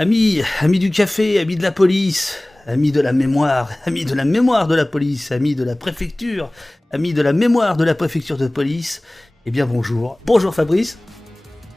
Amis, amis du café, amis de la police, amis de la mémoire, amis de la mémoire de la police, amis de la préfecture, amis de la mémoire de la préfecture de police, eh bien bonjour. Bonjour Fabrice.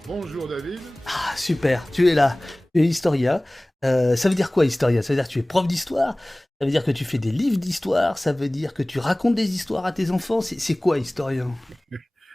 Bonjour David. Ah super, tu es là, tu es historien. Euh, ça veut dire quoi historien? Ça veut dire que tu es prof d'histoire? Ça veut dire que tu fais des livres d'histoire? Ça veut dire que tu racontes des histoires à tes enfants? C'est quoi historien?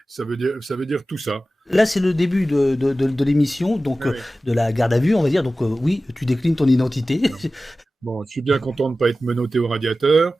Ça veut, dire, ça veut dire tout ça. Là, c'est le début de, de, de, l'émission, donc euh, de la garde à vue, on va dire. Donc, euh, oui, tu déclines ton identité. bon, je suis bien content de ne pas être menotté au radiateur.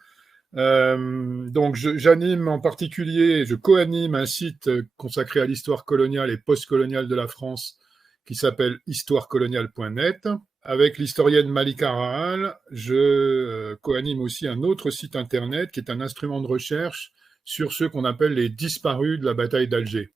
Euh, donc, j'anime en particulier, je co-anime un site consacré à l'histoire coloniale et post-coloniale de la France qui s'appelle histoirecoloniale.net. Avec l'historienne Malika Rahal, je co-anime aussi un autre site internet qui est un instrument de recherche sur ceux qu'on appelle les disparus de la bataille d'Alger.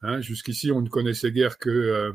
Hein, jusqu'ici, on ne connaissait guère que, euh,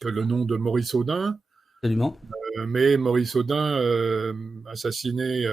que, le nom de Maurice Audin. Absolument. Euh, mais Maurice Audin, euh, assassiné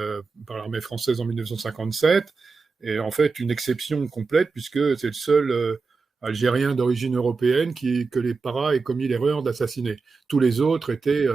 par l'armée française en 1957, est en fait une exception complète, puisque c'est le seul Algérien d'origine européenne qui, que les paras aient commis l'erreur d'assassiner. Tous les autres étaient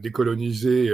décolonisés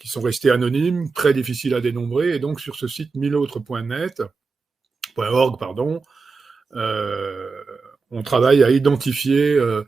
qui sont restés anonymes, très difficiles à dénombrer. Et donc sur ce site milautres.net, .org, pardon, euh, on travaille à identifier euh,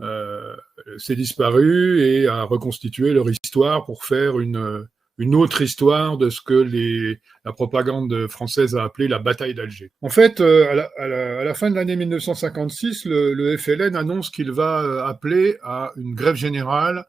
euh, ces disparus et à reconstituer leur histoire pour faire une, autre histoire de ce que la propagande française a appelé la bataille d'Alger. En fait, à la, fin de l'année 1956, le, le, FLN annonce qu'il va appeler à une grève générale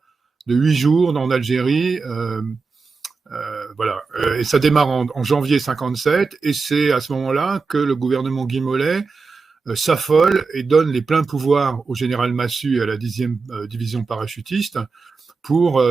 de huit jours en Algérie. Euh, euh, voilà. Euh, et ça démarre en, janvier 57, et c'est à ce moment-là que le gouvernement Guy Mollet s'affole et donne les pleins pouvoirs au général Massu et à la 10e division parachutiste pour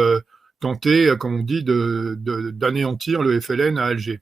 tenter, comme on dit, d'anéantir le FLN à Alger.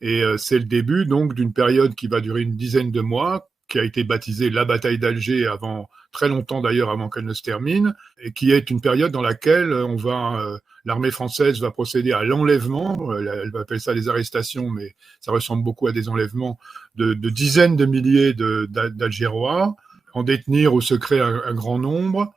Et c'est le début donc d'une période qui va durer une dizaine de mois, qui a été baptisée la bataille d'Alger avant très longtemps d'ailleurs avant qu'elle ne se termine, et qui est une période dans laquelle on va, euh, l'armée française va procéder à l'enlèvement, euh, elle va appeler ça les arrestations, mais ça ressemble beaucoup à des enlèvements, de, dizaines de milliers d'Algérois, en détenir au secret un, grand nombre,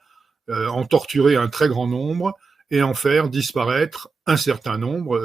euh, en torturer un très grand nombre, et en faire disparaître un certain nombre.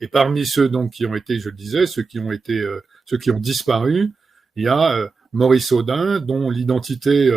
et parmi ceux donc qui ont été, je le disais, ceux qui ont été, ceux qui ont disparu, il y a Maurice Audin, dont l'identité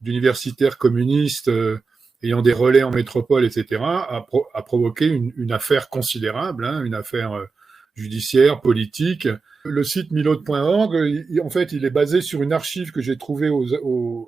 d'universitaires communistes euh, ayant des relais en métropole, etc., a, provoqué une, affaire considérable, hein, une affaire euh, judiciaire, politique. Le site milaude.org, en fait, il est basé sur une archive que j'ai trouvée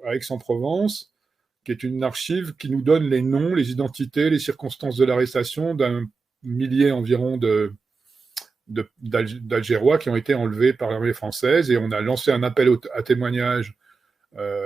à Aix-en-Provence, qui est une archive qui nous donne les noms, les identités, les circonstances de l'arrestation d'un millier environ d'Algérois qui ont été enlevés par l'armée française et on a lancé un appel à témoignages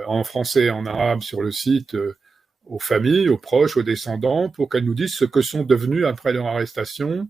en français et en arabe sur le site euh, aux familles, aux proches, aux descendants, pour qu'elles nous disent ce que sont devenus après leur arrestation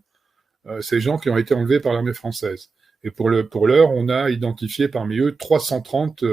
euh, ces gens qui ont été enlevés par l'armée française. Et pour l'heure, pour on a identifié parmi eux 330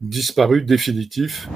disparus définitifs.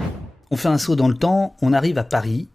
On fait un saut dans le temps, on arrive à Paris,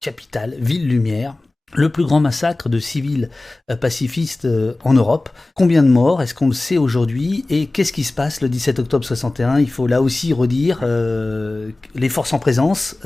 capitale, ville lumière, le plus grand massacre de civils euh, pacifistes euh, en Europe. Combien de morts Est-ce qu'on le sait aujourd'hui Et qu'est-ce qui se passe le 17 octobre 61 Il faut là aussi redire euh, les forces en présence,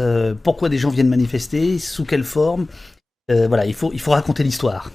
pourquoi des gens viennent manifester, sous quelle forme. voilà, il faut, il faut raconter l'histoire.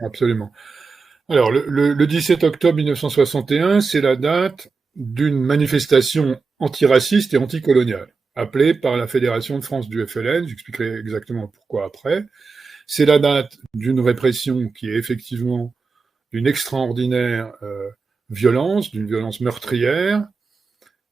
Absolument. Alors, le, le 17 octobre 1961, c'est la date d'une manifestation antiraciste et anticoloniale, appelée par la Fédération de France du FLN, j'expliquerai exactement pourquoi après. C'est la date d'une répression qui est effectivement d'une extraordinaire euh, violence, d'une violence meurtrière.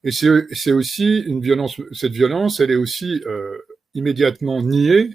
Et c'est aussi une violence, cette violence, elle est aussi euh, immédiatement niée,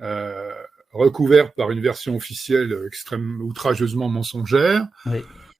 euh, recouverte par une version officielle extrêmement outrageusement mensongère,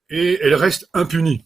et elle reste impunie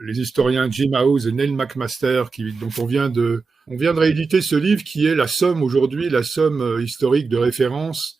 les historiens Jim House et Neil McMaster, qui, dont on vient de, on vient de rééditer ce livre qui est la somme aujourd'hui, la somme euh, historique de référence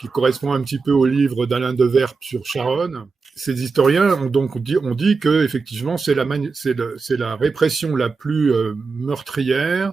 qui correspond un petit peu au livre d'Alain de Verp sur Sharon. Ces historiens ont donc dit, ont dit que effectivement c'est la, c'est la répression la plus euh, meurtrière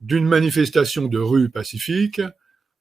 d'une manifestation de rue pacifique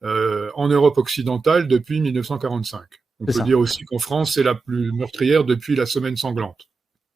euh, en Europe occidentale depuis 1945. On peut dire aussi qu'en France c'est la plus meurtrière depuis la Semaine sanglante.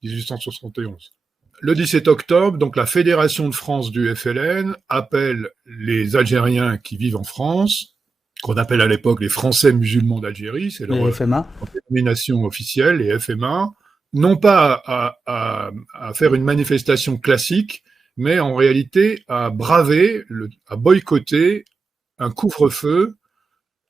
1871. Le 17 octobre, donc la Fédération de France du FLN appelle les Algériens qui vivent en France, qu'on appelle à l'époque les Français musulmans d'Algérie, c'est leur dénomination officielle, les FMA, non pas à, faire une manifestation classique, mais en réalité à braver, à boycotter un couvre-feu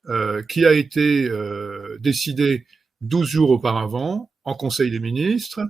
euh, qui a été euh, décidé 12 jours auparavant en Conseil des ministres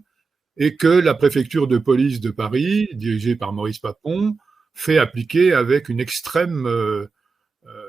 et que la préfecture de police de Paris, dirigée par Maurice Papon, fait appliquer avec une extrême euh,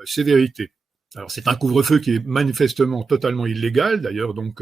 sévérité. Alors c'est un couvre-feu qui est manifestement totalement illégal, d'ailleurs, donc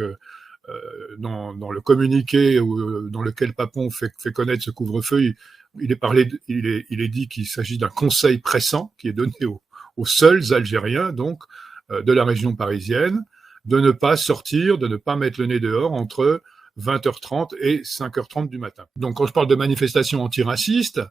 euh, dans, le communiqué euh, dans lequel Papon fait, connaître ce couvre-feu, il, est dit qu'il s'agit d'un conseil pressant qui est donné aux, seuls Algériens, donc euh, de la région parisienne, de ne pas sortir, de ne pas mettre le nez dehors entre 20h30 et 5h30 du matin. Donc quand je parle de manifestation antiracistes,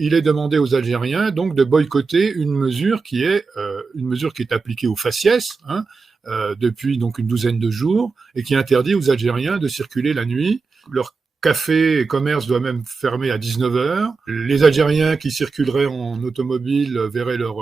il est demandé aux Algériens donc de boycotter une mesure qui est une mesure qui est appliquée aux faciès, hein, euh, depuis donc une douzaine de jours et qui interdit aux Algériens de circuler la nuit. Leur café et commerce doit même fermer à 19h. Les Algériens qui circuleraient en automobile verraient leur,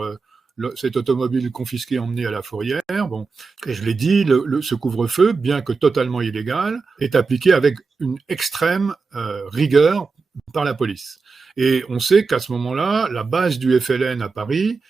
euh, cette automobile confisquée emmenée à la fourrière. Bon, et je l'ai dit, le, ce couvre-feu, bien que totalement illégal, est appliqué avec une extrême euh, rigueur par la police. Et on sait qu'à ce moment-là, la base du FLN à Paris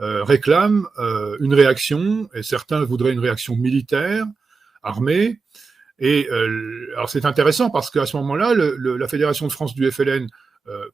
euh, réclament euh, une réaction, et certains voudraient une réaction militaire, armée. Et alors c'est intéressant parce qu'à ce moment-là, la Fédération de France du FLN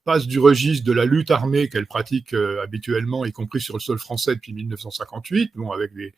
passe du registre de la lutte armée qu'elle pratique habituellement, y compris sur le sol français depuis 1958, bon, avec des,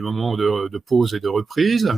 moments de, pause et de reprise.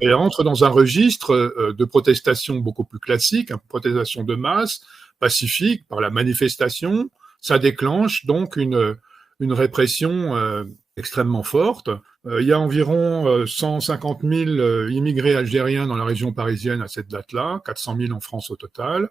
et elle rentre dans un registre de protestation beaucoup plus classique, une protestation de masse, pacifique, par la manifestation. Ça déclenche donc une, une répression euh, extrêmement forte. Euh, il y a environ 150 euh, 000 immigrés algériens dans la région parisienne à cette date-là, 400 000 en France au total.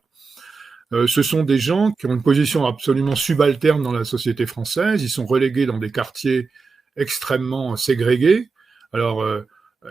Ce sont des gens qui ont une position absolument subalterne dans la société française. Ils sont relégués dans des quartiers extrêmement ségrégés. Alors,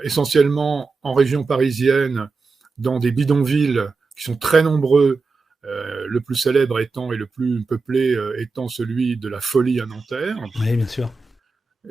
essentiellement en région parisienne, dans des bidonvilles qui sont très nombreux euh, le plus célèbre étant et le plus peuplé euh, étant celui de la folie à Nanterre. Oui, bien sûr.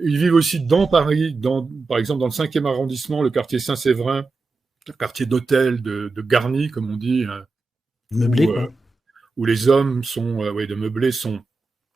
Ils vivent aussi dans Paris, dans, par exemple dans le 5e arrondissement, le quartier Saint-Séverin, le quartier d'hôtel de, de, Garni, comme on dit. Hein, meublé, où, euh, où, les hommes sont, oui, de meublés sont,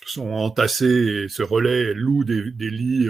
sont entassés et se relaient, louent des, des lits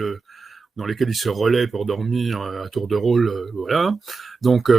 dans lesquels ils se relaient pour dormir à tour de rôle. voilà. Donc,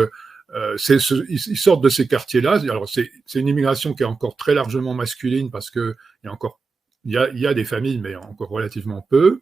euh, ils sortent de ces quartiers-là. Alors c'est une immigration qui est encore très largement masculine parce que il y a encore il y a, il y a des familles, mais encore relativement peu.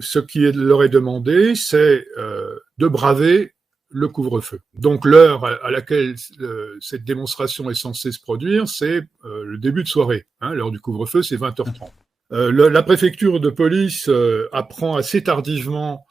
Ce qui leur est demandé, c'est euh, de braver le couvre-feu. Donc l'heure à laquelle euh, cette démonstration est censée se produire, c'est euh, le début de soirée. Hein, l'heure du couvre-feu, c'est 20h30. Euh, le, la préfecture de police apprend assez tardivement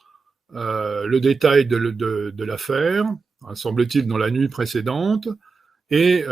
le détail de, de, de l'affaire semble-t-il, dans la nuit précédente. Et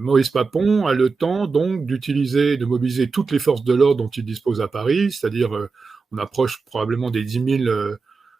Maurice Papon a le temps donc d'utiliser, de mobiliser toutes les forces de l'ordre dont il dispose à Paris, c'est-à-dire on approche probablement des 10 000, euh,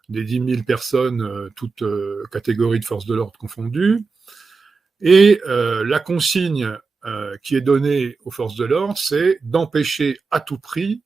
des 10 000 personnes, toutes catégories de forces de l'ordre confondues. Et la consigne qui est donnée aux forces de l'ordre, c'est d'empêcher à tout prix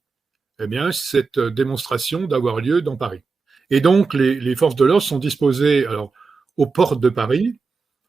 eh bien, cette démonstration d'avoir lieu dans Paris. Et donc les, les forces de l'ordre sont disposées, alors aux portes de Paris,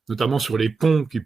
notamment sur les ponts qui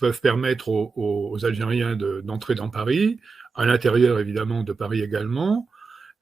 peuvent permettre aux, Algériens d'entrer dans Paris, à l'intérieur évidemment de Paris également.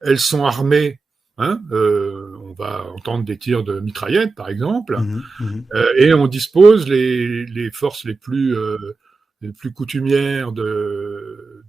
Elles sont armées, hein, euh, on va entendre des tirs de mitraillettes par exemple, mmh mmh euh, et on dispose les, forces les plus, euh, les plus coutumières de,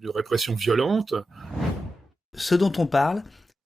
de répression violente. Ce dont on parle,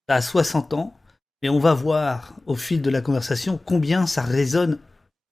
à 60 ans, et on va voir au fil de la conversation combien ça résonne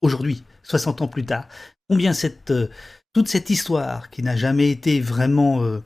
aujourd'hui, 60 ans plus tard. Combien cette, toute cette histoire qui n'a jamais été vraiment...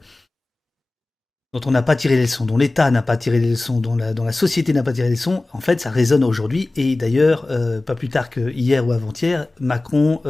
Euh, dont on n'a pas tiré les leçons, dont l'État n'a pas tiré les leçons, dont la, société n'a pas tiré les leçons, en fait, ça résonne aujourd'hui. Et d'ailleurs, euh, pas plus tard que hier ou avant-hier, Macron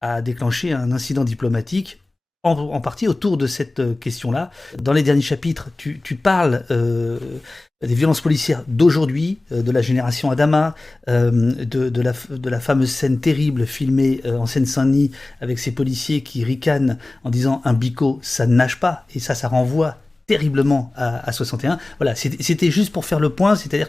a déclenché un incident diplomatique en, partie autour de cette question-là. Dans les derniers chapitres, tu, parles des violences policières d'aujourd'hui, de la génération Adama, de, la, de la fameuse scène terrible filmée en Seine-Saint-Denis avec ces policiers qui ricanent en disant un bico, ça ne nage pas. Et ça, ça renvoie terriblement à, 61. Voilà, c'était juste pour faire le point, c'est-à-dire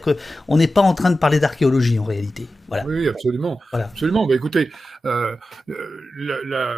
que on n'est pas en train de parler d'archéologie en réalité. Voilà. Oui, absolument. Voilà. Absolument. Bah, écoutez, euh,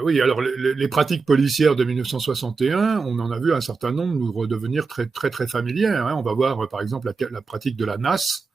oui, alors les, pratiques policières de 1961, on en a vu un certain nombre nous redevenir très très très familières. Hein. On va voir par exemple la, pratique de la NAS,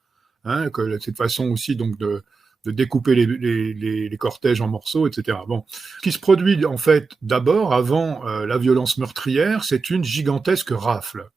hein, que cette façon aussi donc de de découper les, cortèges en morceaux, etc. Bon, ce qui se produit en fait d'abord, avant euh, la violence meurtrière, c'est une gigantesque rafle,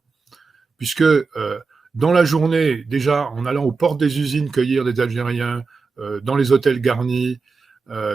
puisque euh, dans la journée, déjà en allant aux portes des usines cueillir des Algériens, euh, dans les hôtels garnis,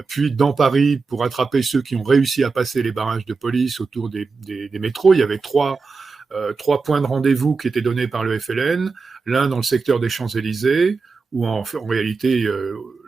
puis dans Paris pour attraper ceux qui ont réussi à passer les barrages de police autour des, métros, il y avait trois trois points de rendez-vous qui étaient donnés par le FLN, l'un dans le secteur des Champs-Élysées, où en, réalité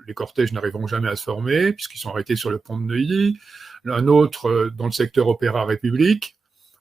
les cortèges n'arriveront jamais à se former, puisqu'ils sont arrêtés sur le pont de Neuilly. Un autre euh, dans le secteur Opéra République,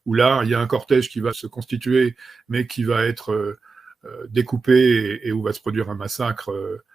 où là, il y a un cortège qui va se constituer, mais qui va être euh, euh, découpé et, où va se produire un massacre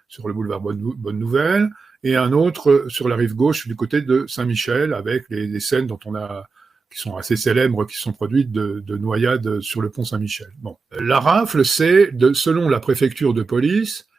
sur le boulevard Bonne, Nouvelle, et un autre sur la rive gauche du côté de Saint-Michel, avec les, scènes dont on a qui sont assez célèbres, qui sont produites de, de noyades sur le pont Saint-Michel. Bon. La rafle, c'est, selon la préfecture de police,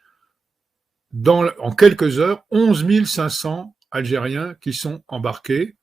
en quelques heures 11 500 Algériens qui sont embarqués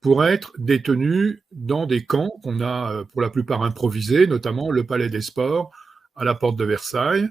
pour être détenus dans des camps qu'on a euh, pour la plupart improvisés, notamment le Palais des Sports à la porte de Versailles,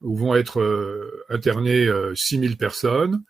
où vont être euh, internées 6 euh, 000 personnes.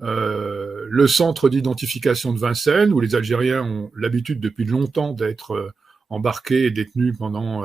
le centre d'identification de Vincennes, où les Algériens ont l'habitude depuis longtemps d'être embarqués et détenus pendant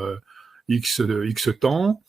X temps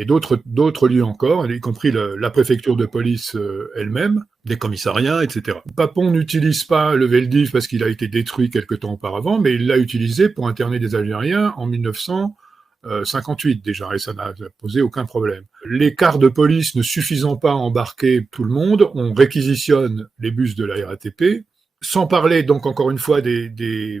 et d'autres lieux encore, y compris la préfecture de police euh, elle-même, des commissariats, etc. Papon n'utilise pas le Veldiv parce qu'il a été détruit quelque temps auparavant, mais il l'a utilisé pour interner des Algériens en 1958 déjà, et ça n'a posé aucun problème. Les cars de police ne suffisant pas à embarquer tout le monde, on réquisitionne les bus de la RATP, sans parler donc encore une fois des,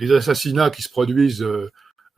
assassinats qui se produisent euh,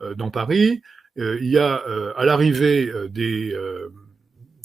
euh, dans Paris, euh, il y a euh, à l'arrivée euh, des,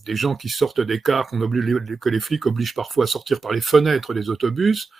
des gens qui sortent des cars qu'on oblige, que les flics obligent parfois à sortir par les fenêtres des autobus.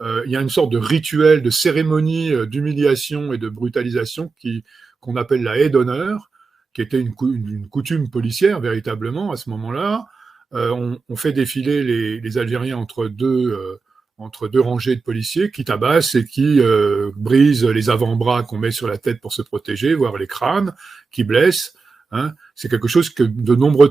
il y a une sorte de rituel, de cérémonie d'humiliation et de brutalisation qui qu'on appelle la haie d'honneur, qui était une, une, coutume policière véritablement à ce moment-là. on, on, fait défiler les, les Algériens entre deux entre deux rangées de policiers qui tabassent et qui euh, brisent les avant-bras qu'on met sur la tête pour se protéger, voire les crânes, qui blessent. Hein. C'est quelque chose que de nombreux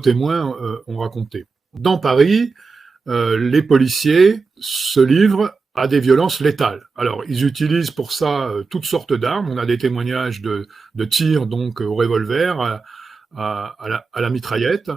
témoins euh, ont raconté. Dans Paris, euh, les policiers se livrent à des violences létales. Alors, ils utilisent pour ça toutes sortes d'armes. On a des témoignages de, de tirs donc au revolver, à, à, à, la, à la, mitraillette.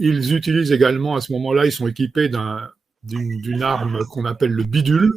ils utilisent également, à ce moment-là, ils sont équipés d'un d'une arme qu'on appelle le bidule.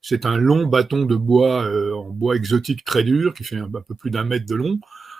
C'est un long bâton de bois euh, en bois exotique très dur qui fait un, peu plus d'un mètre de long,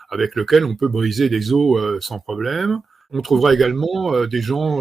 avec lequel on peut briser des os euh, sans problème. On trouvera également euh, des gens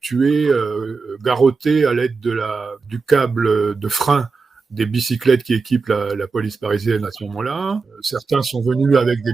tués, garrottés à l'aide de la, du câble de frein des bicyclettes qui équipent la, la police parisienne à ce moment-là. Certains sont venus avec des,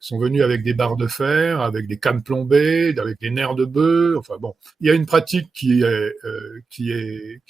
sont venus avec des barres de fer, avec des cannes plombées, avec des nerfs de bœuf. Enfin bon, il y a une pratique qui est, euh, qui est,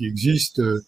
existe euh,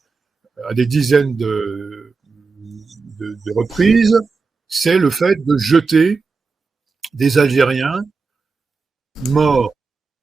à des dizaines de, reprises. C'est le fait de jeter des Algériens morts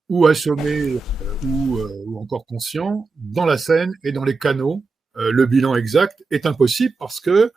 ou assommés euh, ou, ou, encore conscients dans la Seine et dans les canaux. le bilan exact est impossible parce que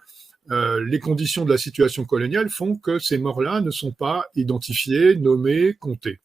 euh, les conditions de la situation coloniale font que ces morts-là ne sont pas identifiées, nommées, comptées.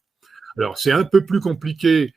Alors c'est un peu plus compliqué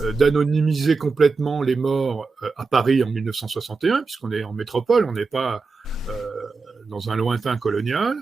euh, d'anonymiser complètement les morts euh, à Paris en 1961, puisqu'on est en métropole, on n'est pas dans un lointain colonial.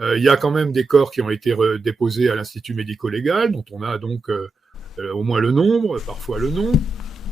Il y a quand même des corps qui ont été déposés à l'Institut médico-légal, dont on a donc au moins le nombre, parfois le nom,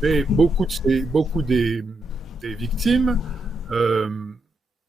mais beaucoup, de beaucoup des victimes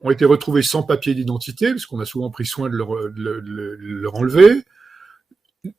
ont été retrouvés sans papier d'identité, parce qu'on a souvent pris soin de leur, enlever,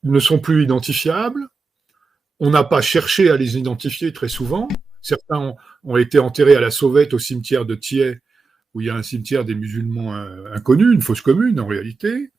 ne sont plus identifiables. On n'a pas cherché à les identifier très souvent. Certains ont, été enterrés à la sauvette au cimetière de Thiers, où il y a un cimetière des musulmans inconnus, une fosse commune en réalité.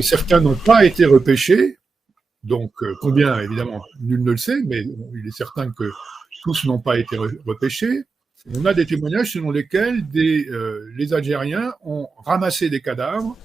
certains n'ont pas été repêchés, donc combien, évidemment, nul ne le sait, mais il est certain que tous n'ont pas été repêchés. On a des témoignages selon lesquels des, euh, les Algériens ont ramassé des cadavres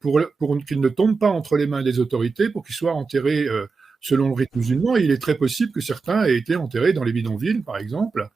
pour, pour qu'ils ne tombent pas entre les mains des autorités, pour qu'ils soient enterrés euh, selon le rythme musulman. il est très possible que certains aient été enterrés dans les bidonvilles, par exemple,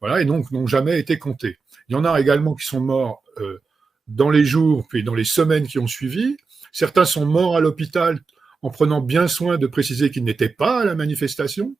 voilà, et donc n'ont jamais été comptés. Il y en a également qui sont morts euh, dans les jours, puis dans les semaines qui ont suivi. Certains sont morts à l'hôpital en prenant bien soin de préciser qu'ils n'étaient pas à la manifestation,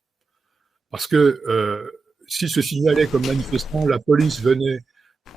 parce que euh, si se signalait comme manifestants, la police venait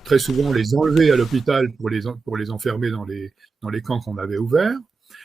très souvent les enlever à l'hôpital pour les, pour les enfermer dans les, dans les camps qu'on avait ouverts.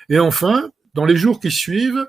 Et enfin, dans les jours qui suivent,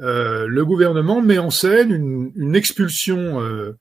euh, le gouvernement met en scène une, une expulsion euh,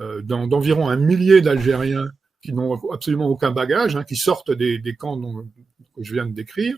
euh, d'environ un millier d'Algériens qui n'ont absolument aucun bagage, hein, qui sortent des, des camps dont, que je viens de décrire,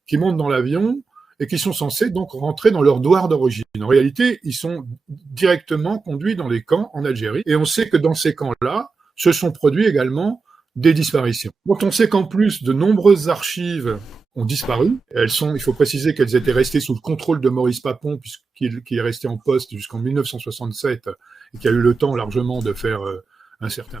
qui montent dans l'avion et qui sont censés donc rentrer dans leur douar d'origine. En réalité, ils sont directement conduits dans les camps en Algérie, et on sait que dans ces camps-là, se sont produits également des disparitions. Quand on sait qu'en plus de nombreuses archives ont disparu. Elles sont, il faut préciser qu'elles étaient restées sous le contrôle de Maurice Papon, puisqu'il est resté en poste jusqu'en 1967 et qui a eu le temps largement de faire euh, un certain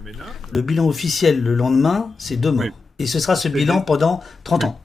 ménage. Le bilan officiel le lendemain, c'est deux morts. Et ce sera ce bilan pendant 30 ans.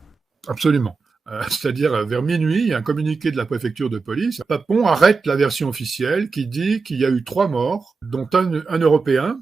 Absolument. Euh, c'est-à-dire euh, vers minuit, il y a un communiqué de la préfecture de police. Papon arrête la version officielle qui dit qu'il y a eu trois morts, dont un, Européen,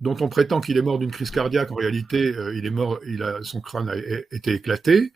dont on prétend qu'il est mort d'une crise cardiaque. En réalité, euh, il est mort, son crâne a été éclaté.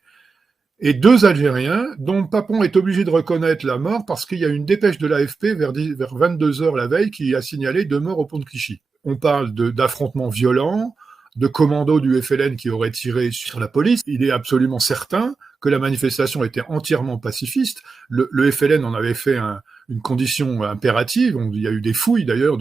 Et deux Algériens, dont Papon est obligé de reconnaître la mort parce qu'il y a une dépêche de l'AFP vers, vers 22 heures la veille qui a signalé deux morts au pont de Clichy. On parle d'affrontements violents, de commandos du FLN qui auraient tiré sur la police. Il est absolument certain que la manifestation était entièrement pacifiste. Le, FLN en avait fait un, une condition impérative. il y a eu des fouilles d'ailleurs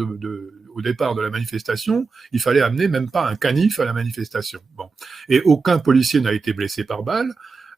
au départ de la manifestation. Il fallait amener même pas un canif à la manifestation. Bon. Et aucun policier n'a été blessé par balle.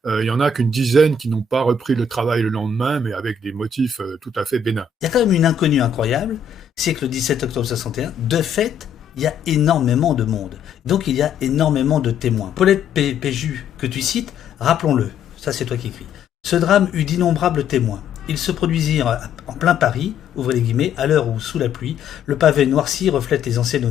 Euh, il y en a qu'une dizaine qui n'ont pas repris le travail le lendemain, mais avec des motifs euh, tout à fait bénins. Il y a quand même une inconnue incroyable, c'est que le 17 octobre 61, de fait, il y a énormément de monde. Donc il y a énormément de témoins. Paulette Péju, que tu cites, rappelons-le, ça c'est toi qui écris. Ce drame eut d'innombrables témoins. Ils se produisirent en plein Paris, ouvrez les guillemets, à l'heure où, sous la pluie, le pavé noirci reflète les anciennes au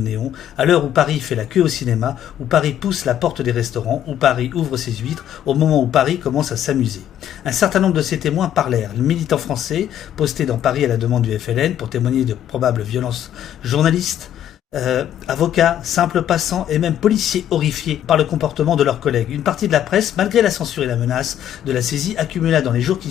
néon, à l'heure où Paris fait la queue au cinéma, où Paris pousse la porte des restaurants, où Paris ouvre ses huîtres, au moment où Paris commence à s'amuser. Un certain nombre de ces témoins parlèrent. Les militants français, postés dans Paris à la demande du FLN pour témoigner de probables violences journalistes, euh, avocats, simples passants et même policiers horrifiés par le comportement de leurs collègues. Une partie de la presse, malgré la censure et la menace de la saisie, accumula dans les jours qui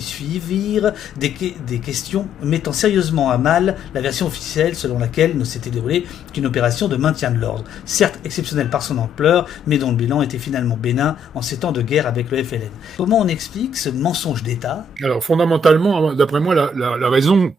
suivirent des, questions mettant sérieusement à mal la version officielle selon laquelle ne s'était déroulée qu'une opération de maintien de l'ordre, certes exceptionnelle par son ampleur, mais dont le bilan était finalement bénin en ces temps de guerre avec le FLN. Comment on explique ce mensonge d'État? Alors fondamentalement, d'après moi, la, la, la raison,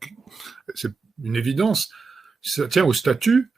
c'est une évidence, ça tient au statut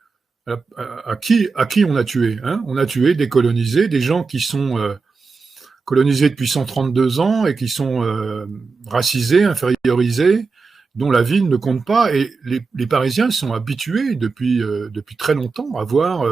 à, qui, on a tué hein? On a tué des colonisés, des gens qui sont euh, colonisés depuis 132 ans et qui sont euh, racisés, infériorisés, dont la vie ne compte pas. Et les, Parisiens sont habitués depuis, euh, depuis très longtemps à voir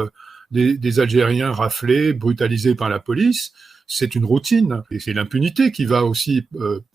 des, Algériens raflés, brutalisés par la police. C'est une routine. Et c'est l'impunité qui va aussi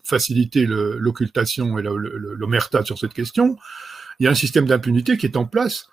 faciliter l'occultation et l'omerta sur cette question. Il y a un système d'impunité qui est en place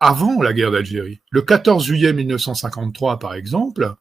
avant la guerre d'Algérie. Le 14 juillet 1953, par exemple,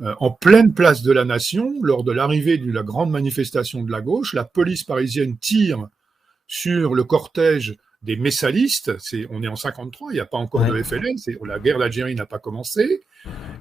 euh, en pleine place de la Nation, lors de l'arrivée de la grande manifestation de la gauche, la police parisienne tire sur le cortège des messalistes. On est en 53, il n'y a pas encore de FLN, la guerre d'Algérie n'a pas commencé.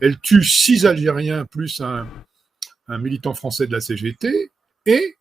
Elle tue six Algériens plus un, un militant français de la CGT et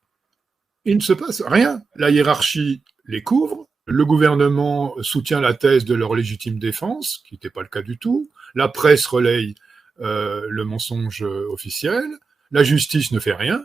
il ne se passe rien. La hiérarchie les couvre, le gouvernement soutient la thèse de leur légitime défense, qui n'était pas le cas du tout. La presse relaye euh, le mensonge officiel. La justice ne fait rien.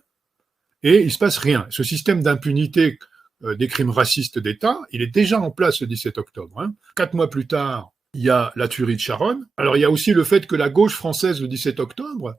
Et il se passe rien. Ce système d'impunité euh, des crimes racistes d'État, il est déjà en place le 17 octobre. Hein. Quatre mois plus tard, il y a la tuerie de Charonne. Alors il y a aussi le fait que la gauche française le 17 octobre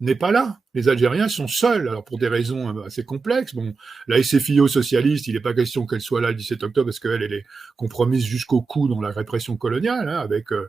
n'est pas là. Les Algériens sont seuls, alors pour des raisons euh, assez complexes. Bon, la SFIO socialiste, il n'est pas question qu'elle soit là le 17 octobre parce qu'elle elle est compromise jusqu'au cou dans la répression coloniale, hein, avec euh,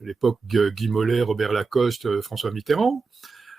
l'époque Guy Mollet, Robert Lacoste, euh, François Mitterrand.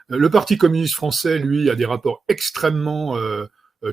Le Parti communiste français, lui, a des rapports extrêmement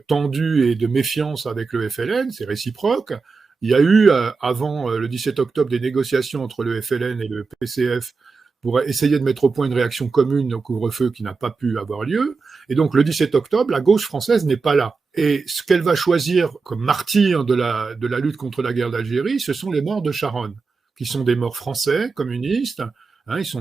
tendus et de méfiance avec le FLN, c'est réciproque. Il y a eu, avant le 17 octobre, des négociations entre le FLN et le PCF pour essayer de mettre au point une réaction commune au couvre-feu qui n'a pas pu avoir lieu. Et donc le 17 octobre, la gauche française n'est pas là. Et ce qu'elle va choisir comme martyr de la, de la lutte contre la guerre d'Algérie, ce sont les morts de Charonne, qui sont des morts français, communistes, Hein, ils sont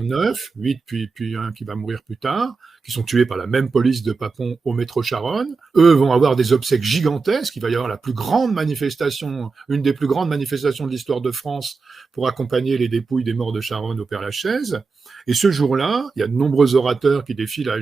neuf, huit puis, puis un qui va mourir plus tard, qui sont tués par la même police de Papon au métro Charonne. Eux vont avoir des obsèques gigantesques. Il va y avoir la plus grande manifestation, une des plus grandes manifestations de l'histoire de France pour accompagner les dépouilles des morts de Charonne au Père-Lachaise. Et ce jour-là, il y a de nombreux orateurs qui défilent à,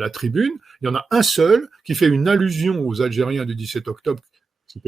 la tribune. Il y en a un seul qui fait une allusion aux Algériens du 17 octobre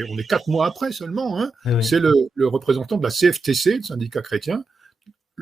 on est quatre mois après seulement. Hein. Ah C'est le, le, représentant de la CFTC, le syndicat chrétien,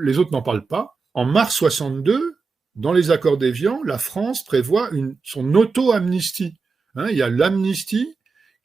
les autres n'en parlent pas. En mars 62, dans les accords d'Évian, la France prévoit son auto-amnistie. Hein, il y a l'amnistie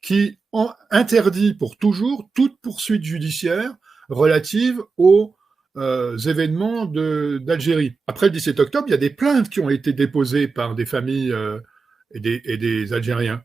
qui interdit pour toujours toute poursuite judiciaire relative aux euh, événements d'Algérie. Après le 17 octobre, il y a des plaintes qui ont été déposées par des familles euh, et, des, Algériens.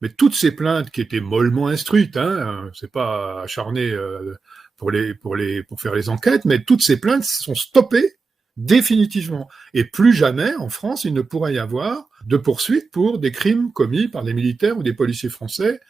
Mais toutes ces plaintes qui étaient mollement instruites, hein, c'est pas acharné euh, pour, les, pour, les, pour faire les enquêtes, mais toutes ces plaintes sont stoppées définitivement. Et plus jamais, en France, il ne pourra y avoir de poursuite pour des crimes commis par des militaires ou des policiers français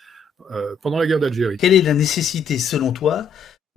euh, pendant la guerre d'Algérie. Quelle est la nécessité, selon toi,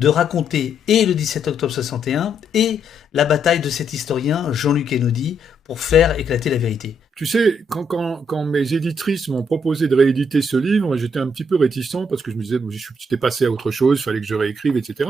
de raconter et le 17 octobre 61 et la bataille de cet historien Jean-Luc Enaudi pour faire éclater la vérité. Tu sais, quand, mes éditrices m'ont proposé de rééditer ce livre, j'étais un petit peu réticent parce que je me disais, j'étais passé à autre chose, il fallait que je réécrive, etc.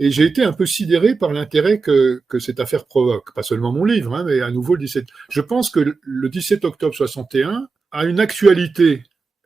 Et j'ai été un peu sidéré par l'intérêt que, cette affaire provoque. Pas seulement mon livre, hein, mais à nouveau le 17. Je pense que le 17 octobre 61 a une actualité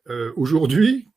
euh, aujourd'hui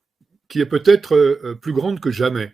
qui est peut-être euh, plus grande que jamais.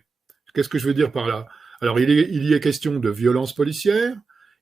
Qu'est-ce que je veux dire par là? Alors, il, y est question de violence policière,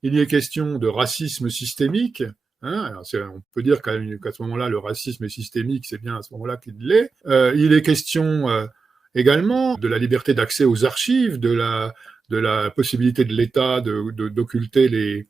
il y est question de racisme systémique. Hein on peut dire qu'à ce moment-là, le racisme est systémique, c'est bien à ce moment-là qu'il l'est. Euh, il est question euh, également de la liberté d'accès aux archives, de la, possibilité de l'État d'occulter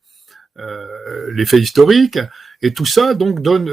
euh, les faits historiques. Et tout ça, donc, donne,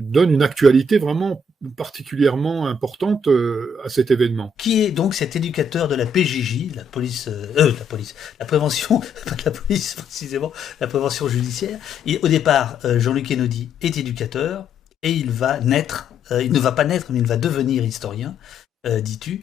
donne une actualité vraiment particulièrement importante euh, à cet événement. Qui est donc cet éducateur de la PJJ, la police, euh, euh, la police, la prévention, pas de la police précisément, la prévention judiciaire. Et au départ, Jean-Luc Enaudi est éducateur et il va naître, il ne va pas naître, mais il va devenir historien. dis-tu.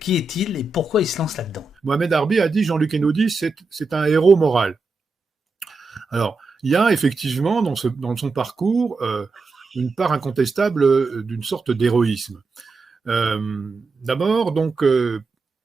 qui est-il et pourquoi il se lance là-dedans? Mohamed Arbi a dit Jean-Luc Enaudi, c'est un héros moral. Alors, il y a effectivement dans, son parcours une part incontestable euh, d'une sorte d'héroïsme. Euh, d'abord, donc, euh,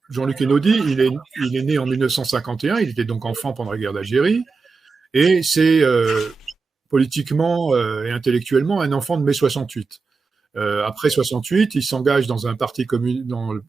Jean-Luc Enaudi, il est, né en 1951, il était donc enfant pendant la guerre d'Algérie, et c'est politiquement et intellectuellement un enfant de mai 68. après 68, il s'engage dans un parti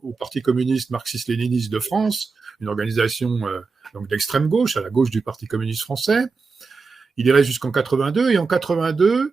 au Parti communiste marxiste-léniniste de France, une organisation donc d'extrême gauche, à la gauche du Parti communiste français. Il irait jusqu'en 82 et en 82,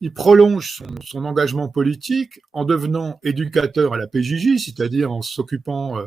il prolonge son, engagement politique en devenant éducateur à la PJJ, c'est-à-dire en s'occupant euh,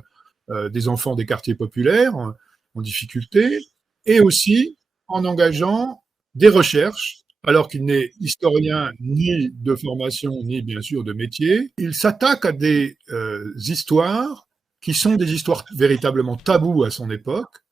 euh, des enfants des quartiers populaires en, difficulté, et aussi en engageant des recherches, alors qu'il n'est historien ni de formation, ni bien sûr de métier. Il s'attaque à des euh, histoires qui sont des histoires véritablement tabous à son époque,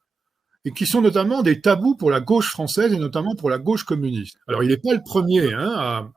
et qui sont notamment des tabous pour la gauche française et notamment pour la gauche communiste. Alors, il n'est pas le premier, hein, à,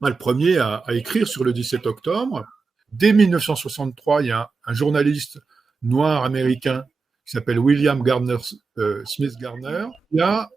pas le premier à, écrire sur le 17 octobre. Dès 1963, il y a un, journaliste noir américain qui s'appelle William Gardner, euh, Smith Gardner, qui a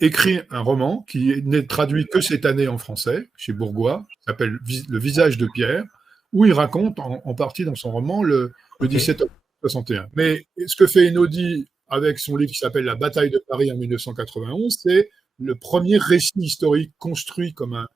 écrit un roman qui n'est traduit que cette année en français chez Bourgois, qui s'appelle Le visage de Pierre, où il raconte en, partie dans son roman le, 17 octobre 61. Mais ce que fait Enaudi avec son livre qui s'appelle La bataille de Paris en 1991, c'est le premier récit historique construit comme un,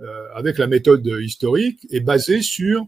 euh, avec la méthode historique est basée sur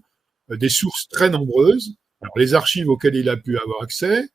euh, des sources très nombreuses, les archives auxquelles il a pu avoir accès,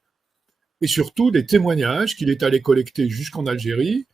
et surtout des témoignages qu'il est allé collecter jusqu'en Algérie,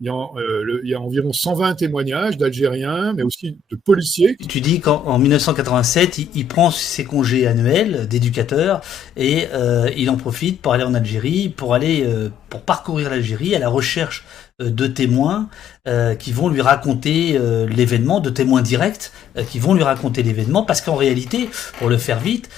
il y, a, euh, il y, a, environ 120 témoignages d'Algériens, mais aussi de policiers. Tu dis qu'en 1987, il, prend ses congés annuels d'éducateur et euh, il en profite pour aller en Algérie, pour aller euh, pour parcourir l'Algérie à la recherche de témoins euh, qui vont lui raconter euh, l'événement, de témoins directs qui vont lui raconter l'événement, parce qu'en réalité, pour le faire vite,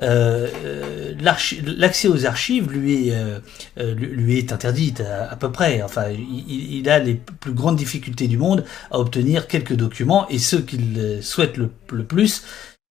l'accès aux archives lui est, lui est interdit à, peu près. Enfin, il, a les plus grandes difficultés du monde à obtenir quelques documents, et ceux qu'il souhaite le, plus,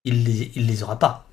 il les, il les aura pas.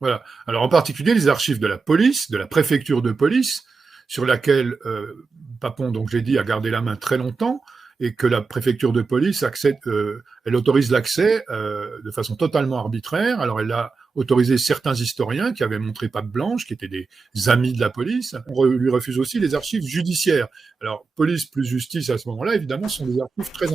Voilà. Alors en particulier les archives de la police, de la préfecture de police, sur laquelle euh, Papon, donc j'ai dit, a gardé la main très longtemps et que la préfecture de police euh, elle autorise l'accès euh, de façon totalement arbitraire. Alors elle a autorisé certains historiens qui avaient montré patte blanche, qui étaient des amis de la police. On lui refuse aussi les archives judiciaires. Alors police plus justice à ce moment-là, évidemment, sont des archives très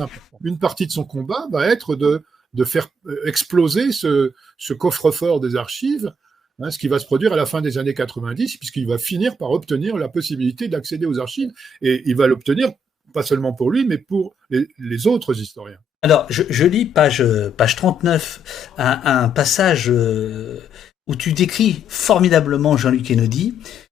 importantes. Une partie de son combat va être de, faire exploser ce coffre-fort des archives Hein, ce qui va se produire à la fin des années 90, puisqu'il va finir par obtenir la possibilité d'accéder aux archives, et il va l'obtenir pas seulement pour lui, mais pour les, autres historiens. Alors, je, lis page, page 39, un, passage euh, où tu décris formidablement Jean-Luc Kennedy.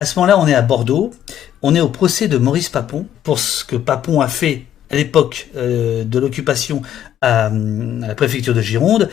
À ce moment-là, on est à Bordeaux, on est au procès de Maurice Papon pour ce que Papon a fait à l'époque euh, de l'occupation à, la préfecture de Gironde.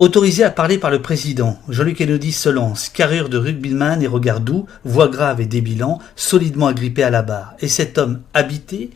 Autorisé à parler par le président, Jean-Luc Kennedy se lance, carrure de rugbyman et regard doux, voix grave et débilant, solidement agrippé à la barre. Et cet homme habité,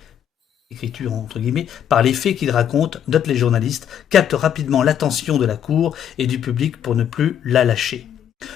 écriture entre guillemets, par les faits qu'il raconte, notent les journalistes, capte rapidement l'attention de la cour et du public pour ne plus la lâcher.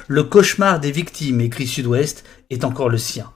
Le cauchemar des victimes, écrit Sud-Ouest, est encore le sien.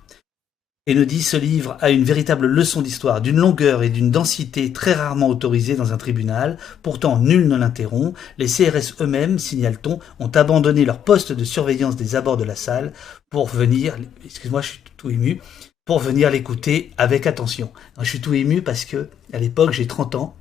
Kennedy se livre à une véritable leçon d'histoire, d'une longueur et d'une densité très rarement autorisées dans un tribunal. Pourtant, nul ne l'interrompt. Les CRS eux-mêmes, signale-t-on, ont abandonné leur poste de surveillance des abords de la salle pour venir, excuse-moi, je suis tout ému, pour venir l'écouter avec attention. je suis tout ému parce que, à l'époque, j'ai 30 ans,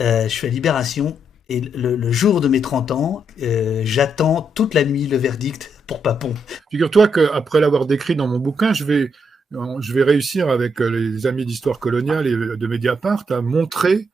euh, je suis à Libération, et le, jour de mes 30 ans, euh, j'attends toute la nuit le verdict pour Papon. Figure-toi qu'après l'avoir décrit dans mon bouquin, je vais je vais réussir avec euh, les amis d'histoire coloniale et de Mediapart à montrer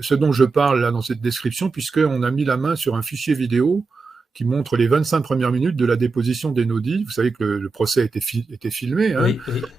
ce dont je parle là dans cette description, puisqu'on a mis la main sur un fichier vidéo qui montre les 25 premières minutes de la déposition d'Enodi. Vous savez que le, procès était, était filmé, hein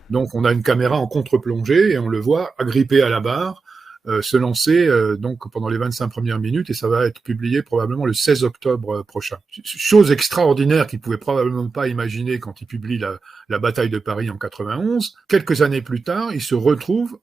donc on a une caméra en contre-plongée et on le voit agrippé à la barre euh, se lancer euh, donc pendant les 25 premières minutes et ça va être publié probablement le 16 octobre euh, prochain. Chose extraordinaire qu'il pouvait probablement pas imaginer quand il publie la, la, bataille de Paris en 91. Quelques années plus tard, il se retrouve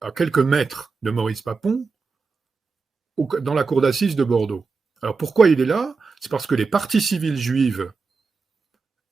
à quelques mètres de Maurice Papon dans la cour d'assises de Bordeaux. Alors pourquoi il est là? C'est parce que les partis civils juives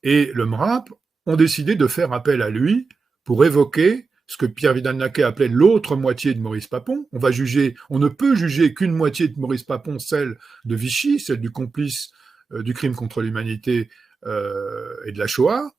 et le MRAP ont décidé de faire appel à lui pour évoquer ce que Pierre Vidal-Naquet appelait l'autre moitié de Maurice Papon. On va juger, on ne peut juger qu'une moitié de Maurice Papon, celle de Vichy, celle du complice euh, du crime contre l'humanité euh, et de la Shoah,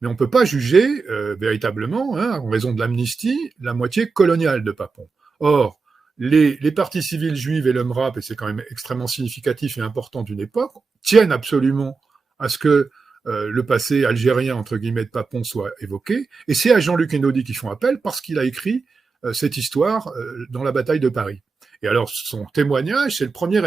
mais on ne peut pas juger euh, véritablement, hein, en raison de l'amnistie, la moitié coloniale de Papon. Or, les, les partis juifs et le MRAP, et c'est quand même extrêmement significatif et important d'une époque, tiennent absolument à ce que euh, le passé algérien, entre guillemets, de Papon soit évoqué. Et c'est à Jean-Luc Enaudi qui font appel parce qu'il a écrit euh, cette histoire euh, dans la bataille de Paris. Et alors, son témoignage, c'est le premier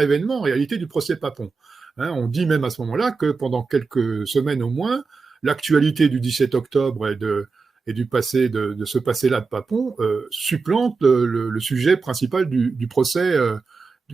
événement en réalité du procès Papon. Hein, on dit même à ce moment-là que pendant quelques semaines au moins, l'actualité du 17 octobre et, de, et du passé de, ce passé-là de Papon supplante le, sujet principal du, procès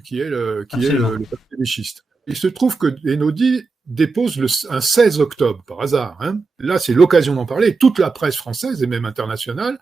qui est le, qui est le, passé des schistes. Il se trouve que Enaudi dépose le, un 16 octobre, par hasard. Hein. Là, c'est l'occasion d'en parler. Toute la presse française et même internationale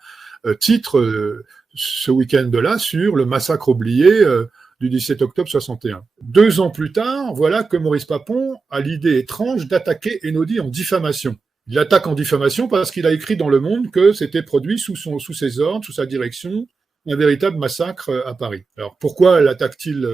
euh, titre euh, ce week-end-là sur le massacre oublié euh, du 17 octobre 61. Deux ans plus tard, voilà que Maurice Papon a l'idée étrange d'attaquer Enodi en diffamation. Il attaque en diffamation parce qu'il a écrit dans Le Monde que c'était produit sous, son, sous ses ordres, sous sa direction, un véritable massacre à Paris. Alors pourquoi l'attaque-t-il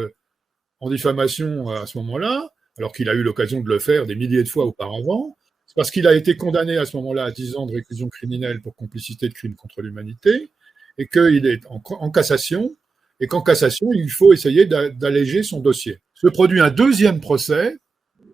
en diffamation à ce moment-là? Alors qu'il a eu l'occasion de le faire des milliers de fois auparavant. C'est parce qu'il a été condamné à ce moment-là à 10 ans de réclusion criminelle pour complicité de crimes contre l'humanité, et qu'il est en, cassation, et qu'en cassation, il faut essayer d'alléger son dossier. Se produit un deuxième procès,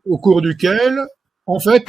au cours duquel, en fait,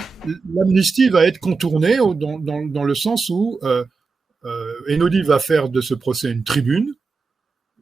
l'amnistie va être contournée dans, le sens où euh, Enodi va faire de ce procès une tribune,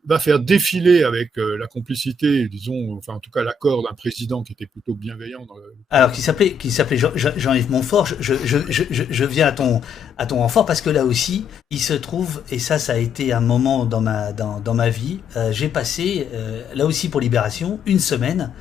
va faire défiler avec euh, la complicité, disons, enfin en tout cas l'accord d'un président qui était plutôt bienveillant. Alors qui s'appelait qui s'appelait Jean-Yves Montfort. Je, viens à ton à ton renfort parce que là aussi, il se trouve et ça, ça a été un moment dans ma dans, dans ma vie. Euh, j'ai passé euh, là aussi pour Libération une semaine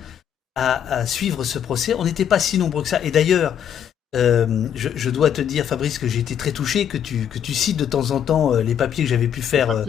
à suivre ce procès. On n'était pas si nombreux que ça. Et d'ailleurs, euh, je, je, dois te dire, Fabrice, que j'ai été très touché que tu, que tu cites de temps en temps euh, les papiers que j'avais pu faire euh,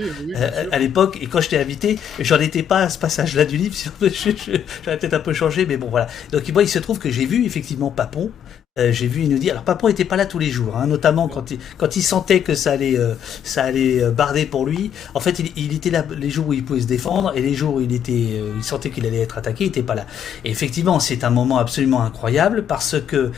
à, l'époque. Et quand je t'ai invité, j'en étais pas à ce passage-là du livre. J'aurais peut-être un peu changé, mais bon, voilà. Donc, moi, il se trouve que j'ai vu effectivement Papon euh, j'ai vu, il nous dit, alors Papon n'était pas là tous les jours, hein, notamment quand il, quand il sentait que ça allait, euh, ça allait euh, barder pour lui. En fait, il, il, était là les jours où il pouvait se défendre et les jours où il était, il sentait qu'il allait être attaqué, il n'était pas là. Et effectivement, c'est un moment absolument incroyable parce que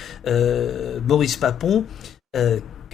Boris Papon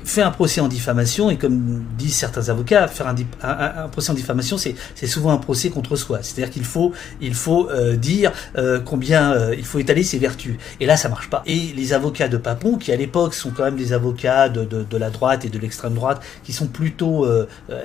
fait un procès en diffamation, et comme disent certains avocats, faire un, procès en diffamation, c'est souvent un procès contre soi. C'est-à-dire qu'il faut, il faut euh, dire euh, combien euh, il faut étaler ses vertus. Et là, ça marche pas. Et les avocats de Papon, qui à l'époque sont quand même des avocats de, de, la droite et de l'extrême droite, qui sont plutôt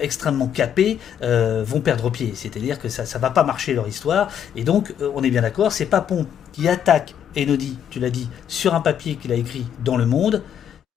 extrêmement capés, vont perdre pied. C'est-à-dire que ça, ça va pas marcher leur histoire. Et donc, on est bien d'accord, c'est Papon qui attaque Enodi, tu l'as dit, sur un papier qu'il a écrit dans Le Monde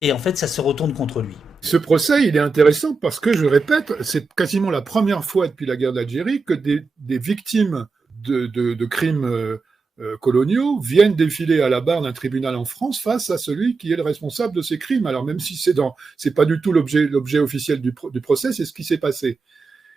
et en fait, ça se retourne contre lui. Ce procès, il est intéressant parce que, je répète, c'est quasiment la première fois depuis la guerre d'Algérie que des, victimes de, crimes euh, euh, coloniaux viennent défiler à la barre d'un tribunal en France face à celui qui est le responsable de ces crimes. Alors même si c'est dans, c'est pas du tout l'objet, l'objet officiel du, procès, c'est ce qui s'est passé.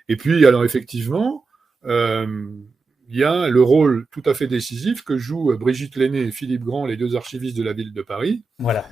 Et puis, alors effectivement, euh, il y a le rôle tout à fait décisif que jouent Brigitte Lenné et Philippe Grand, les deux archivistes de la ville de Paris. Voilà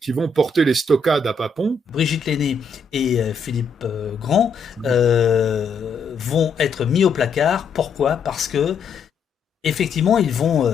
qui vont porter les stockades à Papon. Brigitte Lenné et euh, Philippe euh, Grand euh, vont être mis au placard. Pourquoi? Parce que effectivement, ils vont,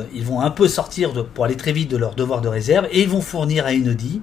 un peu sortir pour aller très vite de leur devoir de réserve et ils vont fournir à Enodi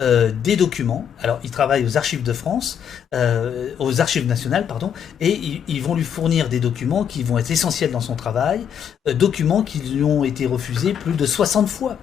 euh, des documents. Alors, il travaille aux archives de France, euh, aux archives nationales, pardon, et ils, vont lui fournir des documents qui vont être essentiels dans son travail, euh, documents qui lui ont été refusés plus de 60 fois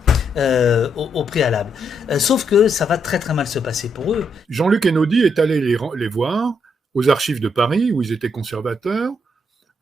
au, préalable. sauf que ça va très très mal se passer pour eux. Jean-Luc Enodi est allé les, voir aux archives de Paris, où ils étaient conservateurs,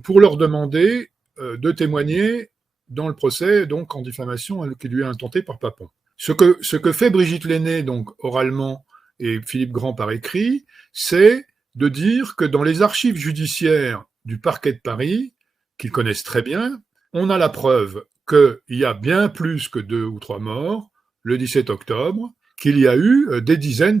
pour leur demander de témoigner dans le procès, donc en diffamation, qui lui est intenté par Papon. Ce que, fait Brigitte Lenné, donc oralement, et Philippe Grand par écrit, c'est de dire que dans les archives judiciaires du parquet de Paris, qu'ils connaissent très bien, on a la preuve qu'il y a bien plus que deux ou trois morts le 17 octobre, qu'il y a eu euh, des dizaines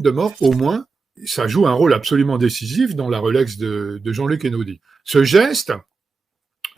de morts au moins. Ça joue un rôle absolument décisif dans la relaxe de, Jean-Luc Enaudi. Ce geste,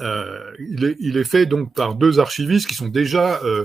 euh, il, est, fait donc par deux archivistes qui sont déjà euh,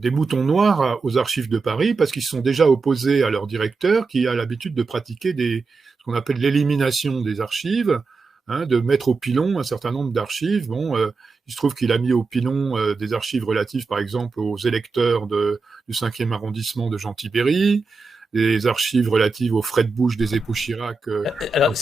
des moutons noirs aux archives de Paris parce qu'ils se sont déjà opposés à leur directeur qui a l'habitude de pratiquer des, ce qu'on appelle l'élimination des archives, hein, de mettre au pilon un certain nombre d'archives. Bon, euh, il se trouve qu'il a mis au pilon euh, des archives relatives, par exemple, aux électeurs de, du 5e arrondissement de Jean Tibéry, des archives relatives aux frais de bouche des époux Chirac Alors,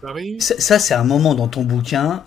Paris. Ça, c'est un moment dans ton bouquin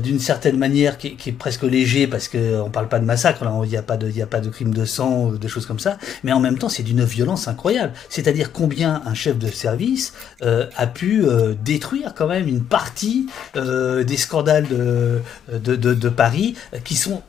d'une certaine manière qui, est presque léger parce qu'on parle pas de massacre, il n'y a pas de, il a pas de crime de sang, des choses comme ça, mais en même temps c'est d'une violence incroyable. C'est-à-dire combien un chef de service euh, a pu euh, détruire quand même une partie euh, des scandales de, de, de, Paris qui sont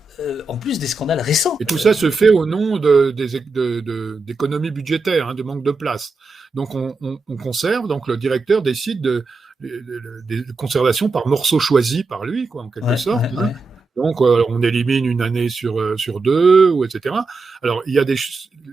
en plus des scandales récents. Et tout ça se fait au nom d'économies de, budgétaires, hein, de manque de place. Donc on, on, on, conserve, donc le directeur décide de, des conservations par morceaux choisis par lui, quoi, en quelque sorte. Hein. Donc, euh, on élimine une année sur, euh, sur deux, ou etc. Alors, il y a des,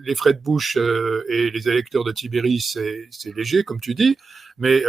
les frais de bouche euh, et les électeurs de Tibéri, c'est léger, comme tu dis, mais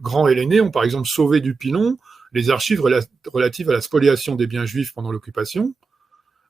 Grand et l'aîné ont par exemple sauvé du pilon les archives relatives à la spoliation des biens juifs pendant l'occupation,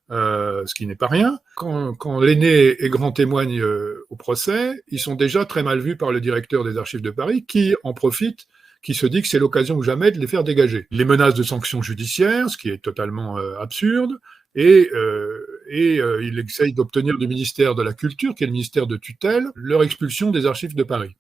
ce qui n'est pas rien. Quand, quand l'aîné et Grand témoignent au procès, ils sont déjà très mal vus par le directeur des archives de Paris, qui en profite qui se dit que c'est l'occasion ou jamais de les faire dégager. Les menaces de sanctions judiciaires, ce qui est totalement euh, absurde, et, euh, et euh, il essaye d'obtenir du ministère de la Culture, qui est le ministère de tutelle, leur expulsion des archives de Paris.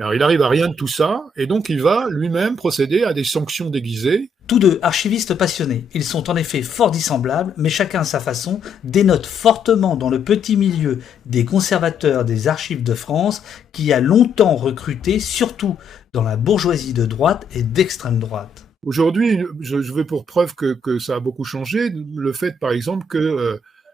Alors il arrive à rien de tout ça, et donc il va lui-même procéder à des sanctions déguisées Tous deux archivistes passionnés, ils sont en effet fort dissemblables, mais chacun à sa façon dénote fortement dans le petit milieu des conservateurs des archives de France qui a longtemps recruté, surtout dans la bourgeoisie de droite et d'extrême droite. Aujourd'hui, je, veux pour preuve que, ça a beaucoup changé, le fait par exemple qu'il euh,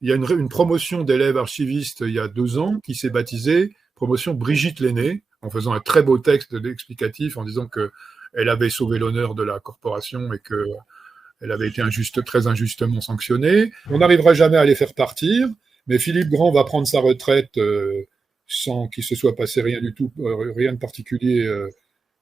y a une, promotion d'élèves archivistes il y a deux ans qui s'est baptisée promotion Brigitte Lenné, en faisant un très beau texte explicatif en disant qu'elle avait sauvé l'honneur de la corporation et qu'elle avait été très injustement sanctionnée. On n'arrivera jamais à les faire partir, mais Philippe Grand va prendre sa retraite euh, sans qu'il se soit passé rien du tout, euh, rien de particulier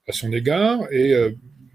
à son égard, et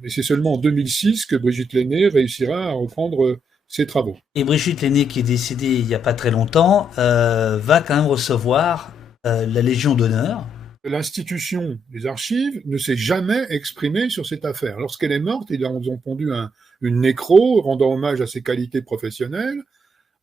et c'est seulement en 2006 que Brigitte Lenné réussira à reprendre ses travaux. Et Brigitte Lenné, qui est décédée il n'y a pas très longtemps, euh, va quand même recevoir euh, la Légion d'honneur. L'institution des archives ne s'est jamais exprimée sur cette affaire. Lorsqu'elle est morte, ils ont pondu un, une nécro rendant hommage à ses qualités professionnelles,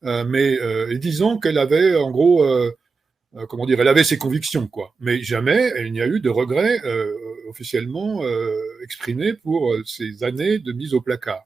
euh, mais disant qu'elle avait en gros euh, comment dire, elle avait ses convictions, quoi. Mais jamais il n'y a eu de regret euh, officiellement euh, exprimé pour ces années de mise au placard.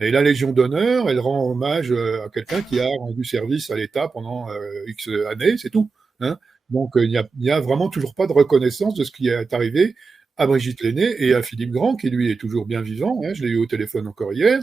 Et la Légion d'honneur, elle rend hommage à quelqu'un qui a rendu service à l'État pendant X années, c'est tout. Hein Donc il n'y a, a, vraiment toujours pas de reconnaissance de ce qui est arrivé à Brigitte Lenné et à Philippe Grand, qui lui est toujours bien vivant. Hein, je l'ai eu au téléphone encore hier.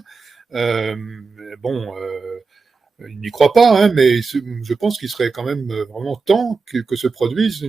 bon, il n'y croit pas, hein, mais je pense qu'il serait quand même euh, vraiment temps que, se produise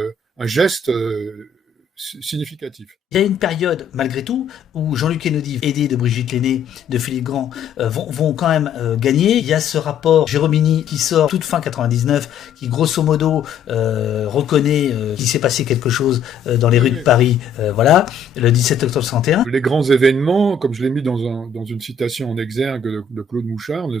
un geste euh, significatif. Il y a une période, malgré tout, où Jean-Luc Kennedy, aidé de Brigitte Lenné, de Philippe Grand, euh, vont, quand même gagner. Il y a ce rapport Jérômini qui sort toute fin 99, qui grosso modo reconnaît qu'il s'est passé quelque chose dans les rues de Paris, voilà, le 17 octobre 61. Les grands événements, comme je l'ai mis dans, dans, une citation en exergue de, Claude Mouchard, ne,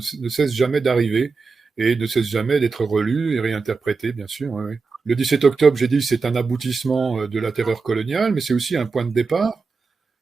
cessent jamais d'arriver et ne cessent jamais d'être relus et réinterprétés, bien sûr. Oui. Le 17 octobre, j'ai dit, c'est un aboutissement euh, de la terreur coloniale, mais c'est aussi un point de départ.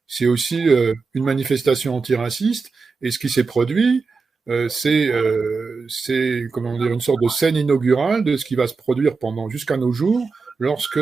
C'est aussi euh, une manifestation antiraciste. Et ce qui s'est produit, euh, c'est, comment dire, une sorte de scène inaugurale de ce qui va se produire pendant jusqu'à nos jours, lorsque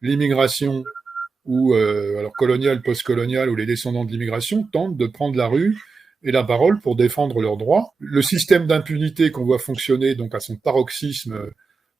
l'immigration ou alors coloniale, postcoloniale ou les descendants de l'immigration tentent de prendre la rue et la parole pour défendre leurs droits. Le système d'impunité qu'on voit fonctionner donc à son paroxysme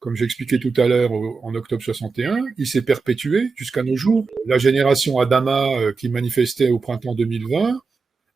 comme j'expliquais tout à l'heure en octobre 61, il s'est perpétué jusqu'à nos jours. La génération Adama euh, qui manifestait au printemps 2020,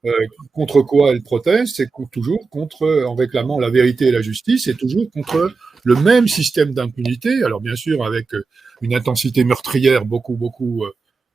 euh, contre quoi elle proteste C'est toujours contre, en réclamant la vérité et la justice, c'est toujours contre le même système d'impunité. Alors bien sûr avec euh, une intensité meurtrière beaucoup beaucoup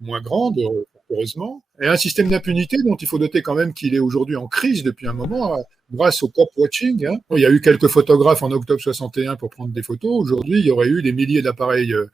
moins grande, heureusement, et un système d'impunité dont il faut noter quand même qu'il est aujourd'hui en crise depuis un moment, hein, grâce au cop watching. Hein. Il y a eu quelques photographes en octobre 61 pour prendre des photos. Aujourd'hui, il y aurait eu des milliers d'appareils euh,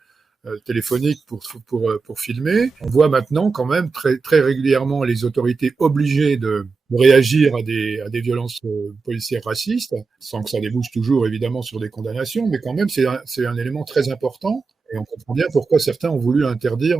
euh, téléphoniques pour, pour, euh, pour filmer. On voit maintenant quand même très, très régulièrement les autorités obligées de, réagir à des, à des violences policières racistes, sans que ça débouche toujours évidemment sur des condamnations, mais quand même c'est un, un élément très important. Et on comprend bien pourquoi certains ont voulu interdire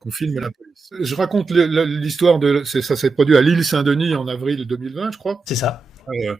qu'on filme la police. Je raconte l'histoire de ça s'est produit à l'île Saint-Denis en avril 2020, je crois. C'est ça. Euh,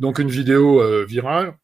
donc une vidéo euh, virale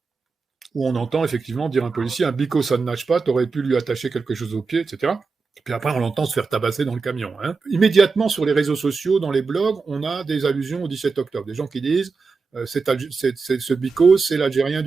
où on entend effectivement dire un policier un bico ça ne nage pas, t'aurais pu lui attacher quelque chose au pied, etc. Puis après, on l'entend se faire tabasser dans le camion. Hein. Immédiatement, sur les réseaux sociaux, dans les blogs, on a des allusions au 17 octobre. Des gens qui disent euh, c'est, ce bico, c'est l'Algérien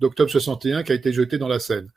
d'octobre 61 qui a été jeté dans la Seine.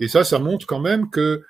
Et ça, ça montre quand même que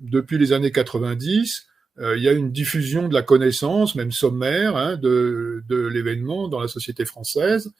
depuis les années 90, euh, il y a une diffusion de la connaissance, même sommaire, hein, de, l'événement dans la société française,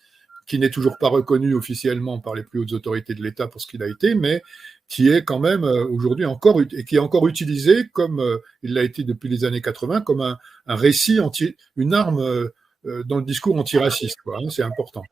qui n'est toujours pas reconnu officiellement par les plus hautes autorités de l'État pour ce qu'il a été, mais qui est quand même euh, aujourd'hui encore et qui est encore utilisé comme il l'a été depuis les années 80 comme un, récit anti, une arme dans le discours antiraciste. Hein, c'est important.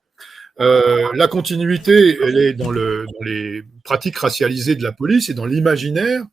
la continuité, elle est dans, le, dans les pratiques racialisées de la police et dans l'imaginaire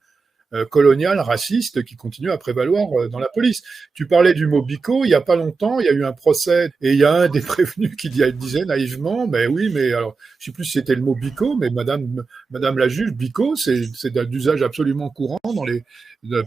euh, colonial, raciste qui continue à prévaloir euh, dans la police. Tu parlais du mot bico, il n'y a pas longtemps, il y a eu un procès et il y a un des prévenus qui disait naïvement, mais oui, mais alors, je sais plus si c'était le mot bico, mais madame, madame la juge, bico, c'est d'usage absolument courant dans les,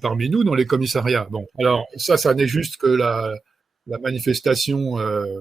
parmi nous dans les commissariats. Bon, alors ça, ça n'est juste que la, la manifestation euh,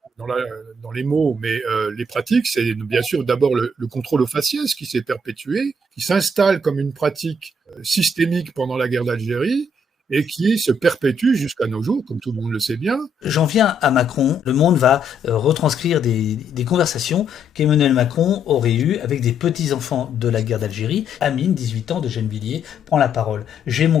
dans, les mots, mais euh, les pratiques, c'est bien sûr d'abord le, contrôle au faciès qui s'est perpétué, qui s'installe comme une pratique euh, systémique pendant la guerre d'Algérie, et qui se perpétue jusqu'à nos jours, comme tout le monde le sait bien. J'en viens à Macron. Le Monde va euh, retranscrire des, conversations qu'Emmanuel Macron aurait eues avec des petits-enfants de la guerre d'Algérie. Amine, 18 ans, de Gennevilliers, prend la parole. J'ai mon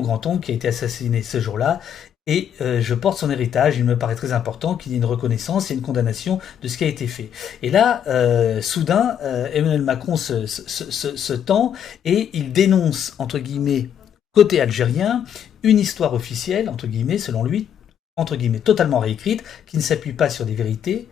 grand-oncle qui a été assassiné ce jour-là et euh, je porte son héritage. Il me paraît très important qu'il y ait une reconnaissance et une condamnation de ce qui a été fait. Et là, euh, soudain, euh, Emmanuel Macron se, tend et il dénonce, entre guillemets, côté algérien, une histoire officielle, entre guillemets, selon lui, entre guillemets, totalement réécrite, qui ne s'appuie pas sur des vérités,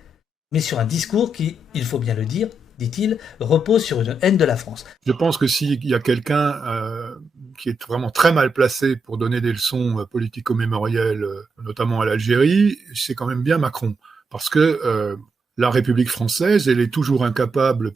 mais sur un discours qui, il faut bien le dire, dit-il, repose sur une haine de la France. Je pense que s'il y a quelqu'un euh, qui est vraiment très mal placé pour donner des leçons euh, politico-mémorielles, euh, notamment à l'Algérie, c'est quand même bien Macron. Parce que la République française, elle est toujours incapable,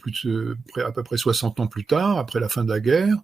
à peu près 60 ans plus tard, après la fin de la guerre,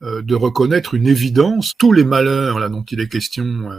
de reconnaître une évidence. Tous les malheurs là, dont il est question,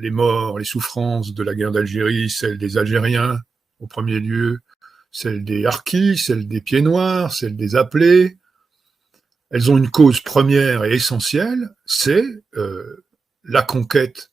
les morts, les souffrances de la guerre d'Algérie, celles des Algériens au premier lieu, celle des harkis, celle des pieds noirs, celle des appelés. Elles ont une cause première et essentielle, c'est euh, la conquête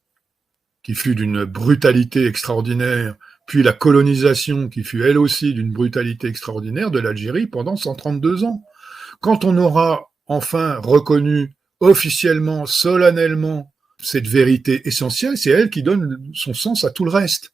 qui fut d'une brutalité extraordinaire, puis la colonisation qui fut elle aussi d'une brutalité extraordinaire de l'Algérie pendant 132 ans. Quand on aura enfin reconnu officiellement, solennellement, cette vérité essentielle, c'est elle qui donne son sens à tout le reste.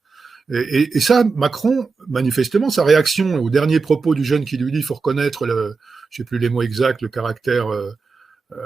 Et, et, et, ça, Macron, manifestement, sa réaction au dernier propos du jeune qui lui dit il faut reconnaître, le, je sais plus les mots exacts, le caractère euh,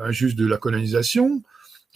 injuste de la colonisation,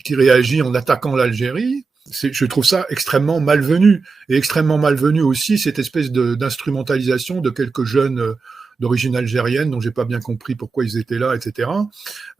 qui réagit en attaquant l'Algérie, je trouve ça extrêmement malvenu. Et extrêmement malvenu aussi cette espèce d'instrumentalisation de, de, quelques jeunes euh, d'origine algérienne dont j'ai pas bien compris pourquoi ils étaient là, etc.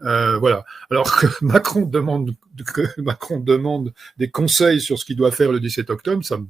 Euh, voilà. Alors que Macron demande que Macron demande des conseils sur ce qu'il doit faire le 17 octobre, ça me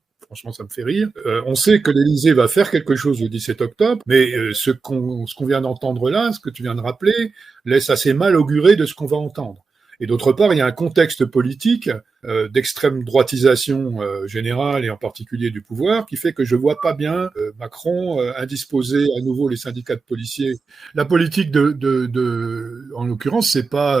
franchement ça me fait rire. Euh, on sait que l'Élysée va faire quelque chose le 17 octobre, mais euh, ce qu'on vient d'entendre là, ce que tu viens de rappeler, laisse assez mal augurer de ce qu'on va entendre. Et d'autre part, il y a un contexte politique euh, d'extrême droitisation euh, générale et en particulier du pouvoir qui fait que je vois pas bien euh, Macron indisposer à nouveau les syndicats de policiers. La politique de, de, de en l'occurrence, c'est pas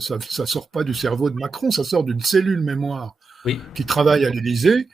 ça, ça sort pas du cerveau de Macron, ça sort d'une cellule mémoire oui. qui travaille à l'Élysée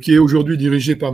qui est aujourd'hui dirigé par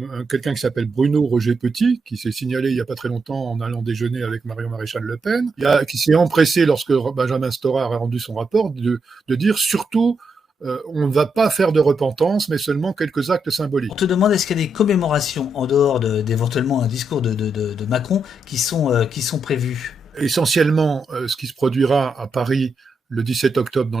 quelqu'un qui s'appelle Bruno Roger Petit, qui s'est signalé il n'y a pas très longtemps en allant déjeuner avec Marion Maréchal Le Pen, qui s'est empressé lorsque Benjamin Stora a rendu son rapport de, de dire surtout euh, on ne va pas faire de repentance, mais seulement quelques actes symboliques. On te demande est-ce qu'il y a des commémorations en dehors d'éventuellement un discours de, de, de, de, Macron qui sont, euh, qui sont prévues? Essentiellement, euh, ce qui se produira à Paris le 17 octobre dans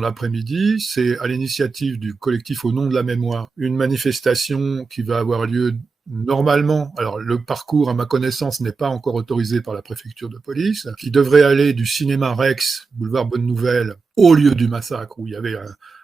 l'après-midi. C'est à l'initiative du collectif Au nom de la mémoire, une manifestation qui va avoir lieu normalement, alors le parcours à ma connaissance n'est pas encore autorisé par la préfecture de police, qui devrait aller du cinéma Rex, boulevard Bonne Nouvelle, au lieu du massacre où il y avait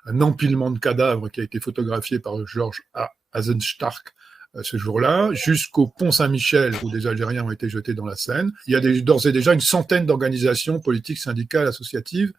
un, empilement de cadavres qui a été photographié par Georges Hazenstark ce jour-là, jusqu'au pont Saint-Michel où des Algériens ont été jetés dans la Seine. Il y a d'ores et déjà une centaine d'organisations politiques, syndicales, associatives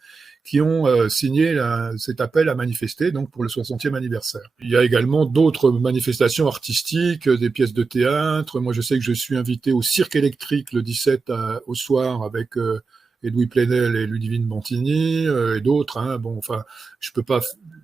qui ont euh, signé la, cet appel à manifester donc pour le 60e anniversaire. Il y a également d'autres manifestations artistiques, des pièces de théâtre. Moi, je sais que je suis invité au Cirque électrique le 17 à, au soir avec euh, Edoui Plenel et Ludivine Bantigny euh, et d'autres. Hein. Bon, enfin, je peux pas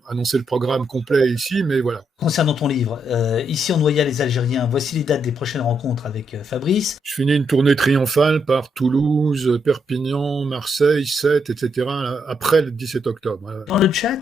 annoncer le programme complet ici, mais voilà. Concernant ton livre, euh, ici on noya les Algériens. Voici les dates des prochaines rencontres avec euh, Fabrice. Je finis une tournée triomphale par Toulouse, Perpignan, Marseille, Sète, etc. Après le 17 octobre. Dans le chat,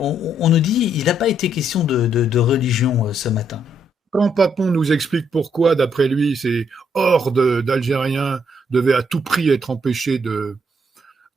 on, on, nous dit il n'a pas été question de, de, de religion ce matin. Quand Papon nous explique pourquoi, d'après lui, ces hordes d'Algériens devaient à tout prix être empêchés de,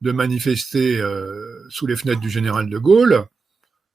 de manifester euh, sous les fenêtres du général de Gaulle,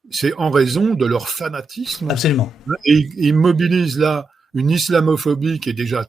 c'est en raison de leur fanatisme. Absolument. Et ils mobilisent là une islamophobie qui est déjà,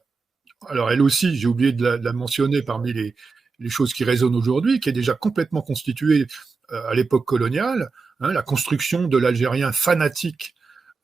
alors elle aussi, j'ai oublié de la, de la, mentionner parmi les, les choses qui résonnent aujourd'hui, qui est déjà complètement constituée euh, à l'époque coloniale, hein, la construction de l'Algérien fanatique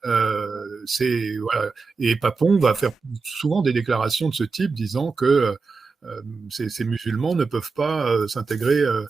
euh, c'est voilà. Et Papon va faire souvent des déclarations de ce type, disant que ces, ces, musulmans ne peuvent pas euh, s'intégrer. Euh,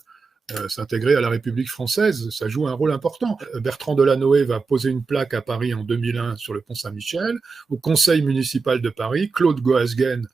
s'intégrer à la République française, ça joue un rôle important. Bertrand Delanoë va poser une plaque à Paris en 2001 sur le pont Saint-Michel. Au Conseil municipal de Paris, Claude Goasguen,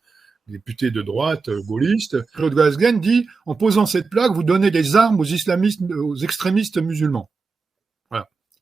député de droite gaulliste, Claude Goasguen dit en posant cette plaque, vous donnez des armes aux islamistes, aux extrémistes musulmans.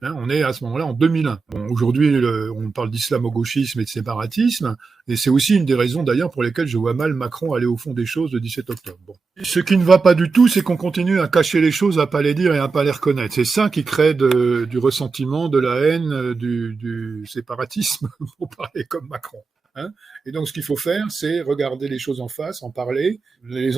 Hein, on est à ce moment-là en 2001. Aujourd'hui, on parle d'islamo-gauchisme et de séparatisme, et c'est aussi une des raisons d'ailleurs pour lesquelles je vois mal Macron aller au fond des choses le 17 octobre. Bon. Ce qui ne va pas du tout, c'est qu'on continue à cacher les choses, à pas les dire et à pas les reconnaître. C'est ça qui crée du ressentiment, de la haine, du, séparatisme, pour parler comme Macron. Hein. et donc, ce qu'il faut faire, c'est regarder les choses en face, en parler, les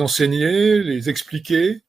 enseigner, les expliquer,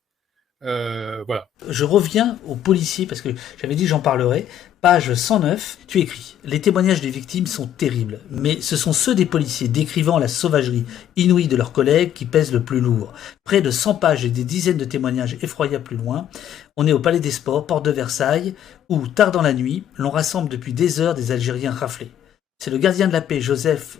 euh, voilà. Je reviens aux policiers parce que j'avais dit j'en parlerai. Page 109, tu écris Les témoignages des victimes sont terribles, mais ce sont ceux des policiers décrivant la sauvagerie inouïe de leurs collègues qui pèsent le plus lourd. Près de 100 pages et des dizaines de témoignages effroyables plus loin, on est au Palais des Sports, porte de Versailles, où, tard dans la nuit, l'on rassemble depuis des heures des Algériens raflés. C'est le gardien de la paix Joseph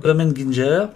Gomenginger,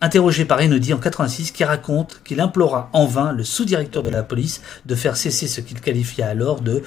interrogé par Enodi en 86, qui raconte qu'il implora en vain le sous-directeur de la police de faire cesser ce qu'il qualifia alors de,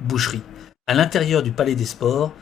boucherie. À l'intérieur du palais des sports,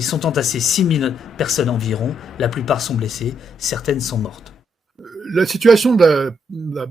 sont entassées 6000 personnes environ, la plupart sont blessées, certaines sont mortes. Euh, la situation de la,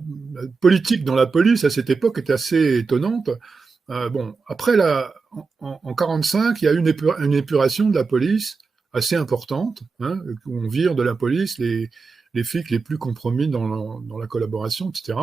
politique dans la police à cette époque était assez étonnante. Euh, bon, après, la, en, 1945, il y a eu une épuration de la police assez importante, hein, où on vire de la police les, les flics les plus compromis dans la, collaboration, etc.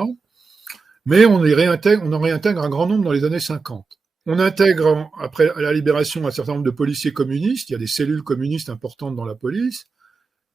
Mais on, y réintègre, on en réintègre un grand nombre dans les années 50. On intègre, après la libération, un certain nombre de policiers communistes. Il y a des cellules communistes importantes dans la police.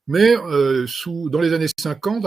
Mais euh, sous, dans les années 50,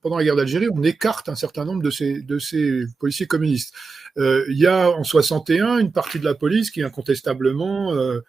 pendant la guerre d'Algérie, on écarte un certain nombre de ces, de ces policiers communistes. Euh, il y a en 61 une partie de la police qui incontestablement euh,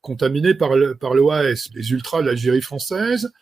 contaminés par l'OAS, les ultras de l'Algérie française.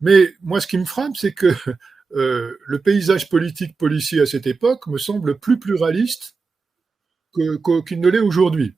Mais moi, ce qui me frappe, c'est que euh, le paysage politique policier à cette époque me semble plus pluraliste qu'il ne l'est aujourd'hui.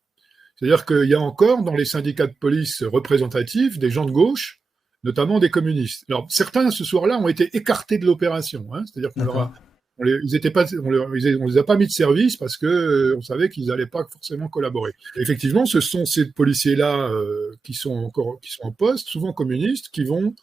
C'est-à-dire qu'il y a encore dans les syndicats de police représentatifs des gens de gauche, notamment des communistes. Alors certains ce soir-là ont été écartés de l'opération, hein. c'est-à-dire qu'on leur a on les, ils étaient pas, on, les, a pas mis de service parce que euh, on savait qu'ils n'allaient pas forcément collaborer. effectivement, ce sont ces policiers-là euh, qui sont encore, qui sont en poste, souvent communistes, qui vont,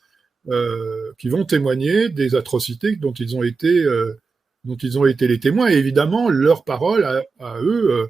euh, qui vont témoigner des atrocités dont ils ont été, dont ils ont été les témoins. Et évidemment, leur parole à, eux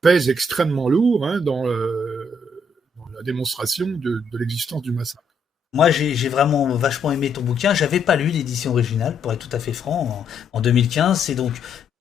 pèse extrêmement lourd hein, dans, la démonstration de l'existence du massacre. Moi, j'ai vraiment vachement aimé ton bouquin. J'avais pas lu l'édition originale, pour être tout à fait franc, en, en 2015. C'est donc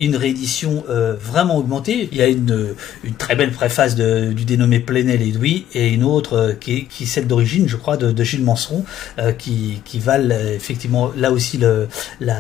une réédition euh, vraiment augmentée. Il y a une, une très belle préface de, du dénommé Plenel et Louis et une autre euh, qui, est, qui celle d'origine, je crois, de, de Gilles euh, qui, qui valent effectivement là aussi le, la,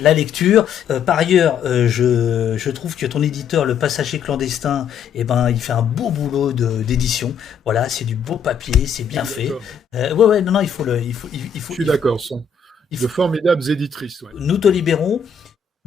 la lecture. par ailleurs, je, je trouve que ton éditeur, Le Passager clandestin, eh ben, il fait un beau boulot d'édition. Voilà, c'est du beau papier, c'est bien fait. ouais, ouais, non, non, il faut le, il faut, il, faut. Je suis d'accord, sont de formidables éditrices. Ouais. Nous te libérons.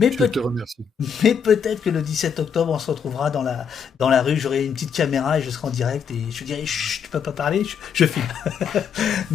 Mais je te remercie. Mais peut-être que le 17 octobre, on se retrouvera dans la, dans la rue, j'aurai une petite caméra et je serai en direct et je dirai, tu peux pas parler, je, filme.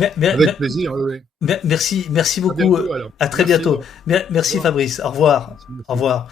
Avec plaisir, oui. Merci, merci beaucoup. À, très bientôt. Merci Fabrice. Au revoir. Au revoir.